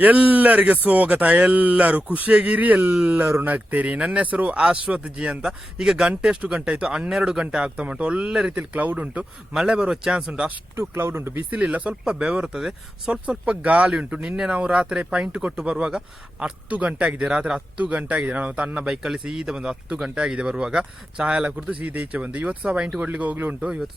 ಎಲ್ಲರಿಗೆ ಸ್ವಾಗತ, ಎಲ್ಲರೂ ಖುಷಿಯಾಗಿರಿ, ಎಲ್ಲರೂ ನಗ್ತೀರಿ. ನನ್ನ ಹೆಸರು ಅಶ್ವಥ್ ಜಿ ಅಂತ. ಈಗ ಗಂಟೆ ಎಷ್ಟು ಗಂಟೆ ಆಯಿತು, ಹನ್ನೆರಡು ಗಂಟೆ ಆಗ್ತಾ ಉಂಟು. ಒಳ್ಳೆ ರೀತಿಯಲ್ಲಿ ಕ್ಲೌಡ್ ಉಂಟು. ಮಳೆ ಬರುವ ಚಾನ್ಸ್ ಉಂಟು. ಅಷ್ಟು ಕ್ಲೌಡ್ ಉಂಟು. ಬಿಸಿಲಿಲ್ಲ, ಸ್ವಲ್ಪ ಬೆವರುತ್ತದೆ. ಸ್ವಲ್ಪ ಸ್ವಲ್ಪ ಗಾಳಿ ಉಂಟು. ನಿನ್ನೆ ನಾವು ರಾತ್ರಿ ಪೈಂಟ್ ಕೊಟ್ಟು ಬರುವಾಗ ಹತ್ತು ಗಂಟೆ ಆಗಿದೆ. ರಾತ್ರಿ ಹತ್ತು ಗಂಟೆ ಆಗಿದೆ. ನಾವು ತನ್ನ ಬೈಕಲ್ಲಿ ಸೀದಾ ಬಂದು ಹತ್ತು ಗಂಟೆ ಆಗಿದೆ ಬರುವಾಗ. ಚಾಯ ಎಲ್ಲ ಕುಡಿದು ಸೀದಾ ಈಚೆ ಬಂದು. ಇವತ್ತು ಸಹ ಪೈಂಟ್ ಕೊಡ್ಲಿಕ್ಕೆ ಹೋಗ್ಲಿ ಉಂಟು. ಇವತ್ತು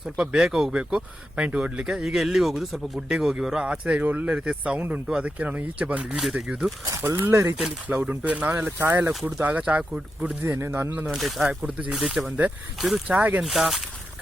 ಸ್ವಲ್ಪ ಬೇಗ ಹೋಗಬೇಕು ಪೈಂಟ್ ಕೊಡ್ಲಿಕ್ಕೆ. ಈಗ ಎಲ್ಲಿಗೆ ಹೋಗುದು? ಸ್ವಲ್ಪ ಗುಡ್ಡೆಗೆ ಹೋಗಿ ಬರುವ. ಆಚೆ ಒಳ್ಳೆ ರೀತಿಯ ಸೌಂಡ್ ಉಂಟು. ಅದಕ್ಕೆ ನಾನು ಈಚೆ ಬಂದು ವಿಡಿಯೋ ತೆಗೆಯೋದು. ಒಳ್ಳೆ ರೀತಿಯಲ್ಲಿ ಕ್ಲೌಡ್ ಉಂಟು. ನಾನೆಲ್ಲ ಚಹಾ ಎಲ್ಲ ಕುಡಿದು, ಆಗ ಚಹಾ ಕುಡ್, ಕುಡಿದಿದ್ದೇನೆ. ಒಂದು ಹನ್ನೊಂದು ಗಂಟೆ ಚಹಾ ಕುಡಿದು ಇದಕ್ಕೆ ಬಂದೆ. ಇದು ಚಾಯ್ಗೆ ಅಂತ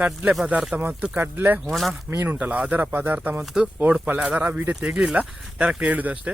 ಕಡಲೆ ಪದಾರ್ಥ ಮತ್ತು ಕಡಲೆ ಒಣ ಮೀನುಂಟಲ್ಲ ಅದರ ಪದಾರ್ಥ ಮತ್ತು ಓಡ್ಪಲ್ಲೆ. ಅದರ ವಿಡಿಯೋ ತೆಗಲಿಲ್ಲ. ಡೈರೆಕ್ಟ್ ಹೇಳುದಷ್ಟೇ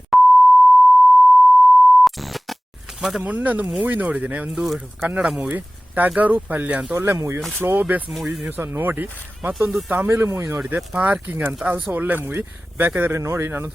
ಮತ್ತೆ ಮೊನ್ನೆ ಒಂದು ಮೂವಿ ನೋಡಿದ್ದೇನೆ. ಒಂದು ಕನ್ನಡ ಮೂವಿ ಟಗರು ಪಲ್ಯ ಅಂತ. ಒಳ್ಳೆ ಮೂವಿ ಒಂದು ಸ್ಲೋ ಬೇಸ್ ಮೂವಿ ನೀವು ಸಹ ನೋಡಿ. ಮತ್ತೊಂದು ತಮಿಳು ಮೂವಿ ನೋಡಿದೆ ಪಾರ್ಕಿಂಗ್ ಅಂತ. ಅದು ಸಹ ಒಳ್ಳೆ ಮೂವಿ ಬೇಕಾದರೆ ನೋಡಿ. ನಾನು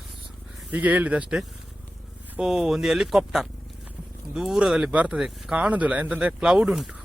ಈಗ ಹೇಳಿದಷ್ಟೇ. ಓ, ಒಂದು ಹೆಲಿಕಾಪ್ಟರ್. ದೂರದಲ್ಲಿ ಬರ್ತದೆ, ಕಾಣುದಿಲ್ಲ. ಎಂತಂದ್ರೆ ಕ್ಲೌಡ್ ಉಂಟು.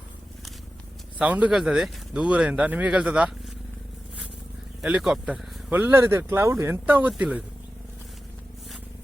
ಸೌಂಡ್ ಕೇಳ್ತದೆ, ದೂರದಿಂದ. ನಿಮಗೆ ಕೇಳ್ತದಾ? ಹೆಲಿಕಾಪ್ಟರ್ ಒಳ್ಳೆ ರೀತಿಯ ಕ್ಲೌಡ್ ಎಂತ ಗೊತ್ತಿಲ್ಲ ಇದು.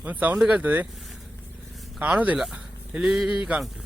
ಒಂದು ಸೌಂಡ್ ಕೇಳ್ತದೆ. ಕಾಣುವುದಿಲ್ಲ ಇಲ್ಲಿ ಕಾಣ್ತದೆ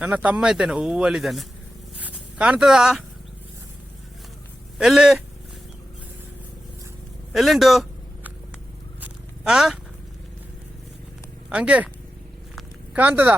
ನನ್ನ ತಮ್ಮ ಇದ್ದೇನೆ, ಹೂವಲ್ಲಿದ್ದಾನೆ. ಕಾಣ್ತದಾ? ಎಲ್ಲಿ? ಎಲ್ಲಿಂಟು? ಆ? ಹಂಗೆ? ಕಾಣ್ತದಾ?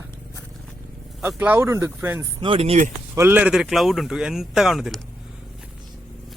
ಆ ಕ್ಲೌಡ್ ಉಂಟು ಫ್ರೆಂಡ್ಸ್ ನೋಡಿ ನೀವೇ, ಒಳ್ಳೆ ರೀತಿಯ ಕ್ಲೌಡ್ ಉಂಟು, ಎಂತ ಕಾಣುದಿಲ್ಲ.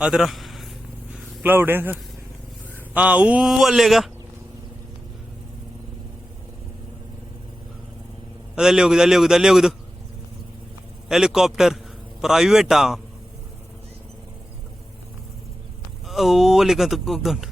ಅದರ ಕ್ಲೌಡ್ ಏನು ಹಾ ಹೂವಲ್ಲೇಗ ಅದಲ್ಲಿ ಹೋಗುದು ಅಲ್ಲಿ ಹೋಗುದು ಅಲ್ಲಿ ಹೋಗುದು. ಹೆಲಿಕಾಪ್ಟರ್ ಪ್ರೈವೇಟಾ ಓ ಓಲಿಗಂತ ಹೋಗ್ದುಂಟು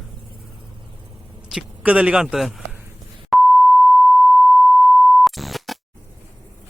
ಚಿಕ್ಕದಲ್ಲಿ ಕಾಣ್ತದೆ.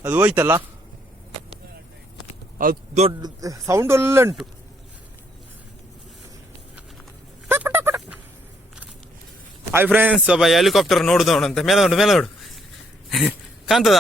ಅದು ಹೋಯ್ತಲ್ಲ? ಅದು ದೊಡ್ಡ ಸೌಂಡ್ ಒಳ್ಳೆ ಉಂಟು. ಹಾಯ್ ಫ್ರೆಂಡ್ಸ್ ಒಬ್ಬ ಹೆಲಿಕಾಪ್ಟರ್ ನೋಡುದು ನೋಡಂತ ಮೇಲೆ ನೋಡು ಮೇಲೆ ನೋಡು. ಕಾಣ್ತದ?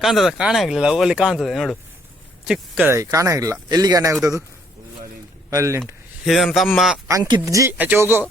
ಕಾಣ್ತದ? ಕಾಣೆ ಆಗ್ಲಿಲ್ಲ. ಅಲ್ಲಿ ಕಾಣ್ತದೆ, ನೋಡು. ಚಿಕ್ಕದಾಗಿ, ಕಾಣೆ ಆಗ್ಲಿಲ್ಲ. ಎಲ್ಲಿ ಕಾಣೆ ಆಗುತ್ತದು ಅಲ್ಲಿ ಉಂಟು. ಇದು ತಮ್ಮ, ಅಂಕಿತ್ ಜಿ, ಅಚೋಗೋ.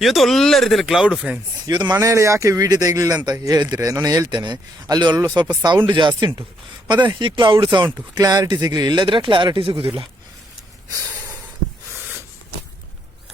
ಇವತ್ತು ಒಳ್ಳೆ ರೀತಿಯಲ್ಲಿ ಕ್ಲೌಡ್ ಫ್ರೆಂಡ್ಸ್ ಇವತ್ತು ಮನೆಯಲ್ಲಿ ಯಾಕೆ ವಿಡಿಯೋ ತೆಗಲಿಲ್ಲ ಅಂತ ಹೇಳಿದ್ರೆ ನಾನು ಹೇಳ್ತೇನೆ ಅಲ್ಲಿ ಒಳ್ಳೆ ಸ್ವಲ್ಪ ಸೌಂಡ್ ಜಾಸ್ತಿ ಉಂಟು. ಮತ್ತೆ ಈ ಕ್ಲೌಡ್ ಸಹ ಉಂಟು. ಕ್ಲಾರಿಟಿ ಸಿಗಲಿಲ್ಲ. ಇಲ್ಲದ್ರೆ ಕ್ಲಾರಿಟಿ ಸಿಗುದಿಲ್ಲ.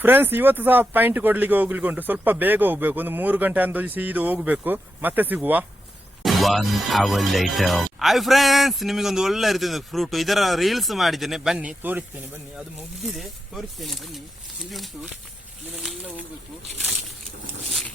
ಫ್ರೆಂಡ್ಸ್ ಇವತ್ತು ಸಹ ಪಾಯಿಂಟ್ ಕೊಡ್ಲಿಕ್ಕೆ ಹೋಗ್ಲಿಕ್ಕೆ ಉಂಟು. ಸ್ವಲ್ಪ ಬೇಗ ಹೋಗ್ಬೇಕು. ಒಂದು ಮೂರು ಗಂಟೆ ಅಂದಾಜು ಇದು ಹೋಗ್ಬೇಕು. ಮತ್ತೆ ಸಿಗುವ. ಹಾಯ್ ಫ್ರೆಂಡ್ಸ್ ನಿಮಗೊಂದು ಒಳ್ಳೆ ರೀತಿಯ ಫ್ರೂಟ್ ಇದರ ರೀಲ್ಸ್ ಮಾಡಿದ್ದೇನೆ. ಬನ್ನಿ ತೋರಿಸ್ತೇನೆ. ಬನ್ನಿ ಅದು ಮುಗಿದಿದೆ. ತೋರಿಸ್ತೇನೆ ಬನ್ನಿ. ಇಲ್ಲಿ ಉಂಟು. ಇದನ್ನೆಲ್ಲ ಹೋಗ್ಬೇಕು.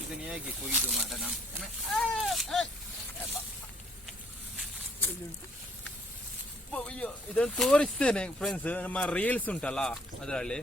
ಇದನ್ನ ಹೇಗೆ ಕೊಯ್ದು ಮಾಡೋಣ? ಇದನ್ನು ತೋರಿಸ್ತೇನೆ ಫ್ರೆಂಡ್ಸ್ ನಮ್ಮ ರೀಲ್ಸ್ ಉಂಟಲ್ಲ ಅದರಲ್ಲಿ.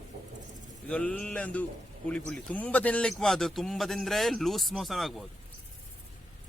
ಇದೊಳ್ಳೆ ಒಂದು ಪುಳಿ ಪುಳಿ. ತುಂಬಾ ತಿನ್ಲಿಕ್ಕೆ ಬಾದು ತುಂಬಾ ತಿಂದ್ರೆ ಲೂಸ್ ಮೋಸನ್ ಆಗ್ಬೋದು.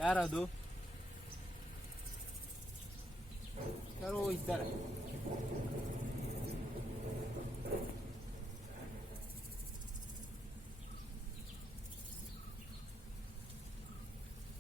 ಯಾರದು? ಯಾರೋ ಇದ್ದಾರೆ.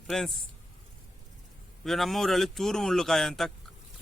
ಫ್ರೆಂಡ್ಸ್ ಇವಾಗ ನಮ್ಮ ಊರಲ್ಲಿ ಚೂರು ಮುಳ್ಳುಕಾಯಿ ಅಂತ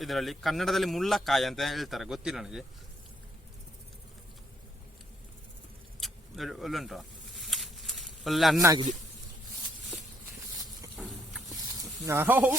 ಇದರಲ್ಲಿ, ಕನ್ನಡದಲ್ಲಿ ಮುಳ್ಳಕಾಯಿ ಅಂತ ಹೇಳ್ತಾರೆ, ಗೊತ್ತಿಲ್ಲ ನನಗೆ. ಒಳ್ಳೆಂಟ ಒಳ್ಳೆ ಅನ್ನ ನಾವು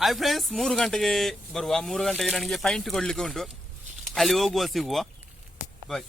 ಹಾಯ್ ಫ್ರೆಂಡ್ಸ್ ಮೂರು ಗಂಟೆಗೆ ಬರುವ, ಮೂರು ಗಂಟೆಗೆ ನನಗೆ ಪೈಂಟ್ ಕೊಡ್ಲಿಕ್ಕೆ ಉಂಟು. ಅಲ್ಲಿ ಹೋಗುವ ಸಿಗುವ. ಬಾಯ್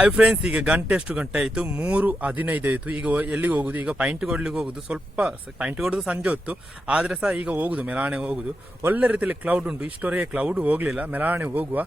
ಹಾಯ್ ಫ್ರೆಂಡ್ಸ್, ಈಗ ಗಂಟೆ ಎಷ್ಟು ಗಂಟೆ ಆಯಿತು, ಮೂರು ಹದಿನೈದು ಆಯಿತು. ಈಗ ಎಲ್ಲಿಗೆ ಹೋಗುದು? ಈಗ ಪೈಂಟ್ ಕೊಡ್ಲಿಕ್ಕೆ ಹೋಗುದು. ಸ್ವಲ್ಪ ಪೈಂಟ್ ಕೊಡೋದು ಸಂಜೆ ಹೊತ್ತು. ಆದ್ರೆ ಸಹ ಈಗ ಹೋಗುದು, ಮೆಲಾಣೆ ಹೋಗುದು. ಒಳ್ಳೆ ರೀತಿಯಲ್ಲಿ ಕ್ಲೌಡ್ ಉಂಟು. ಇಷ್ಟವರೆಗೆ ಕ್ಲೌಡ್ ಹೋಗ್ಲಿಲ್ಲ. ಮೆಲಾಣೆ ಹೋಗುವ.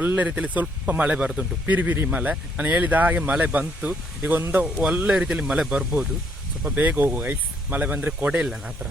ಒಳ್ಳೆ ರೀತಿಯಲ್ಲಿ ಸ್ವಲ್ಪ ಮಳೆ ಬರ್ತುಂಟು ಪಿರಿ ಪಿರಿ ಮಳೆ. ನಾನು ಹೇಳಿದ ಹಾಗೆ ಮಳೆ ಬಂತು. ಈಗ ಒಂದು ಒಳ್ಳೆ ರೀತಿಯಲ್ಲಿ ಮಳೆ ಬರ್ಬೋದು. ಸ್ವಲ್ಪ ಬೇಗ ಹೋಗುವ. ಐಸ್, ಮಳೆ ಬಂದ್ರೆ ಕೊಡೆ ಇಲ್ಲ ನಾತ್ರ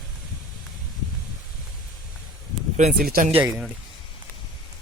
ಫ್ರೆಂಡ್ಸ್ ಇಲ್ಲಿ ಚಂಡಿ ಆಗಿದೆ ನೋಡಿ.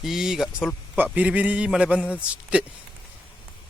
ಈಗ ಸ್ವಲ್ಪ ಪಿರಿ ಪಿರಿ ಮಳೆ ಬಂದಷ್ಟೇ.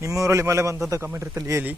ನಿಮ್ಮೂರಲ್ಲಿ ಮಳೆ ಬಂದಂತ ಕಮೆಂಟ್ ರೀತಿಯಲ್ಲಿ ಹೇಳಿ.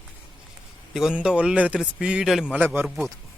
ಈಗ ಒಂದು ಒಳ್ಳೆ ರೀತಿಯಲ್ಲಿ ಸ್ಪೀಡಲ್ಲಿ ಮಳೆ ಬರ್ಬೋದು.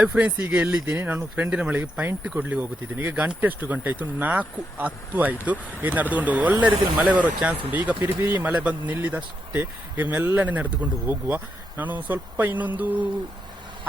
ಹಾಯ್ ಫ್ರೆಂಡ್ಸ್ ಈಗ ಎಲ್ಲಿದ್ದೀನಿ? ನಾನು ಫ್ರೆಂಡಿನ ಮಳೆಗೆ ಪೈಂಟ್ ಕೊಡ್ಲಿಕ್ಕೆ ಹೋಗುತ್ತಿದ್ದೀನಿ ಈಗ ಗಂಟೆ ಎಷ್ಟು ಗಂಟೆ ಆಯಿತು, ನಾಲ್ಕು ಹತ್ತು ಆಯಿತು. ಇದು ನಡೆದುಕೊಂಡು. ಒಳ್ಳೆ ರೀತಿಯಲ್ಲಿ ಮಳೆ ಬರೋ ಚಾನ್ಸ್ ಉಂಟು. ಈಗ ಪಿರಿ ಪಿರಿ ಮಳೆ ಬಂದು ನಿಲ್ಲಿದಷ್ಟೇ. ಈಗ ಮೆಲ್ಲನೆ ನಡೆದುಕೊಂಡು ಹೋಗುವ. ನಾನು ಸ್ವಲ್ಪ ಇನ್ನೊಂದು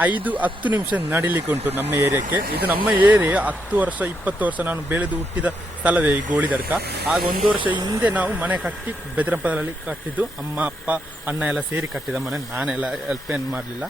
ಐದು, ಹತ್ತು ನಿಮಿಷ ನಡಿಲಿಕ್ಕೆ ಉಂಟು ನಮ್ಮ ಏರಿಯಾಕ್ಕೆ. ಇದು ನಮ್ಮ ಏರಿಯಾ. ಹತ್ತು ವರ್ಷ, ಇಪ್ಪತ್ತು ವರ್ಷ ನಾನು ಬೆಳೆದು ಹುಟ್ಟಿದ ಸ್ಥಳವೇ ಈ ಗೋಳಿದಡ್ಕ. ಆಗ ಒಂದು ವರ್ಷ ಹಿಂದೆ ನಾವು ಮನೆ ಕಟ್ಟಿ ಬೆದರಂಪದಲ್ಲಿ ಕಟ್ಟಿದ್ದು. ಅಮ್ಮ, ಅಪ್ಪ, ಅಣ್ಣ ಎಲ್ಲ ಸೇರಿ ಕಟ್ಟಿದ ಮನೆ. ನಾನೆಲ್ಲ ಹೆಲ್ಪ್ ಏನು ಮಾಡಲಿಲ್ಲ.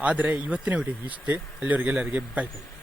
ಆದರೆ ಇವತ್ತಿನ ವಿಡಿಯೋ ಇಷ್ಟೇ. ಅಲ್ಲಿವರೆಗೆ ಎಲ್ಲರಿಗೆ ಬೈ ಬೈ